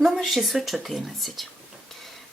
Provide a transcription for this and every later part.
Номер 614.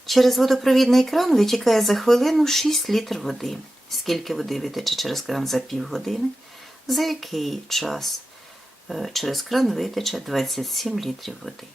Через водопровідний кран витікає за хвилину 6 літр води. Скільки води витече через кран за півгодини? За який час е, через кран витече 27 літрів води?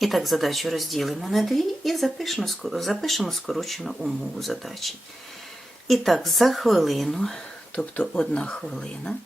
І так задачу розділимо на дві і запишемо, запишемо скорочену умову задачі. І так, за хвилину, тобто одна хвилина,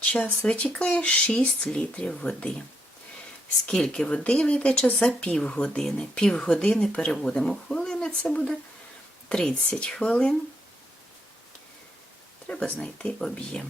час витікає 6 літрів води. Скільки води витече за півгодини? Півгодини переводимо в хвилини, це буде 30 хвилин. Треба знайти об'єм.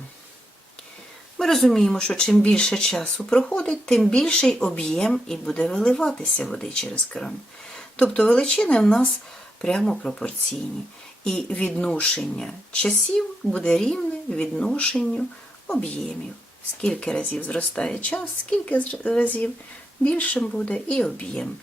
Ми розуміємо, що чим більше часу проходить, тим більший об'єм і буде виливатися води через кран. Тобто величини в нас прямо пропорційні. І відношення часів буде рівне відношенню об'ємів. Скільки разів зростає час, скільки разів більшим буде і об'єм.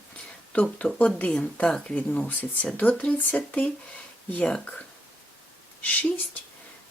Тобто 1 так відноситься до 30, як 6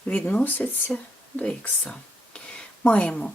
відноситься до х. Маємо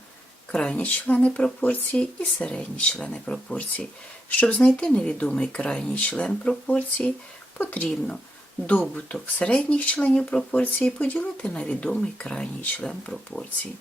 крайні члени пропорції і середні члени пропорції. Щоб знайти невідомий крайній член пропорції, потрібно добуток середніх членів пропорції поділити на відомий крайній член пропорції.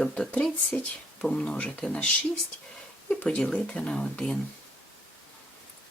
Тобто 30 помножити на 6 і поділити на 1.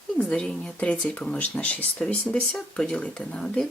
Х дорівнює 30 помножити на 6 180, поділити на 1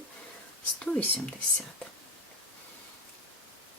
180.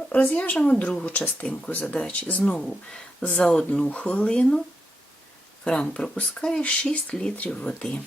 Розв'яжемо другу частинку задачі. Знову за одну хвилину кран пропускає 6 літрів води.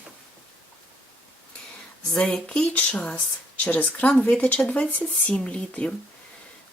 За який час через кран витече 27 літрів?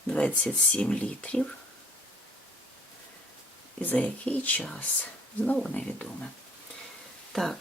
27 літрів. І за який час? Знову невідоме. Так,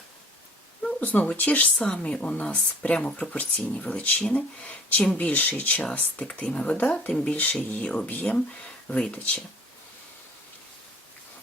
ну, знову ті ж самі у нас прямо пропорційні величини. Чим більший час тектиме вода, тим більший її об'єм витече.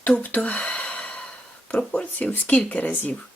Тобто пропорції в скільки разів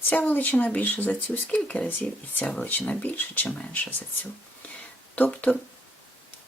ця величина більша за цю, скільки разів і ця величина більша чи менша за цю. Тобто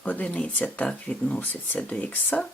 одиниця так відноситься до х,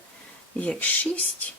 як 6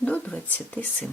до 27.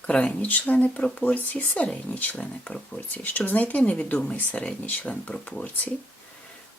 Крайні члени пропорції, середні члени пропорції. Щоб знайти невідомий середній член пропорції,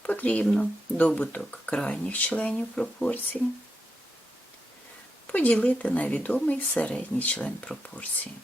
потрібно добуток крайніх членів пропорції поділити на відомий середній член пропорції.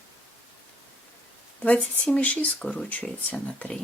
27,6 скорочується на 3.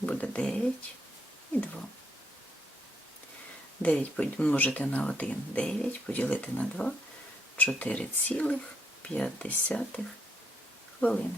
Буде 9 і 2. 9 помножити на 1 9, поділити на 2 4,5 хвилини.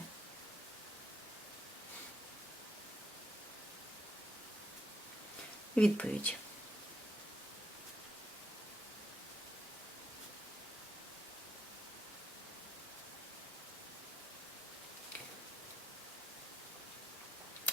Відповідь.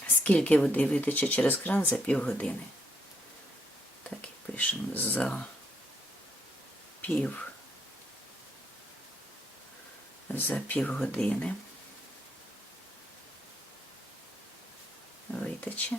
Скільки води витече через кран за півгодини? Пишемо за пів за півгодини. Витече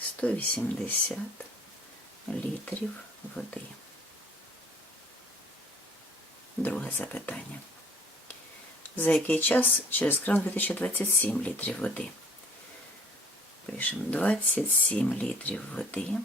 180 літрів води. Друге запитання. За який час через кран витече 27 літрів води? Пишемо 27 літрів води.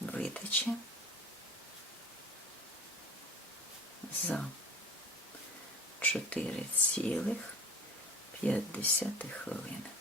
Витече за 4,5 хвилини.